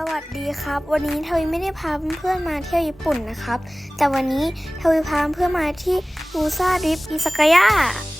สวัสดีครับ วันนี้ทวีไม่ได้พาเพื่อนๆมาเที่ยวญี่ปุ่นนะครับ แต่วันนี้ทวีพาเพื่อนมาที่มูซาริฟอิซากายะ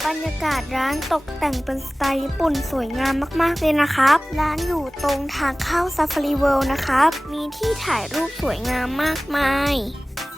บรรยากาศร้านตกแต่งเป็นสไตล์ญี่ปุ่นสวยงามมากๆเลยนะครับ ร้านอยู่ตรงทางเข้าซาฟารีเวิลด์นะครับ มีที่ถ่ายรูปสวยงามมากมาย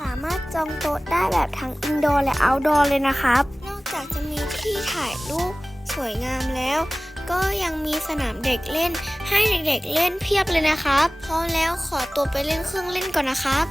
สามารถจองโต๊ะได้แบบทั้งอินดอร์และเอาท์ดอร์เลยนะครับ นอกจากจะมีที่ถ่ายรูปสวยงามแล้ว ก็ยังมีสนามเด็กเล่น ให้เด็กๆเล่นเพียบเลยนะครับ พร้อมแล้วขอตัวไปเล่นเครื่องเล่นก่อนนะครับ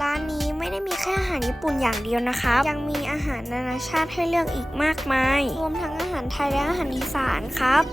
ร้านนี้ไม่ได้มีแค่อาหารญี่ปุ่นอย่างเดียวนะครับยังมีอาหารนานาชาติให้เลือกอีกมากมาย รวมทั้งอาหารไทยและอาหารอีสานครับ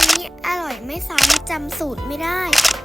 นี้อร่อยไม่ซ้ำจำสูตรไม่ได้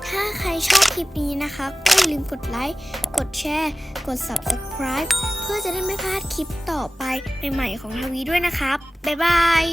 ถ้าใครชอบคลิปนี้นะคะ ก็อย่าลืมกดไลค์ กดแชร์ กด subscribe เพื่อจะได้ไม่พลาดคลิปต่อไปใหม่ๆของทวีด้วยนะครับ บ๊ายบาย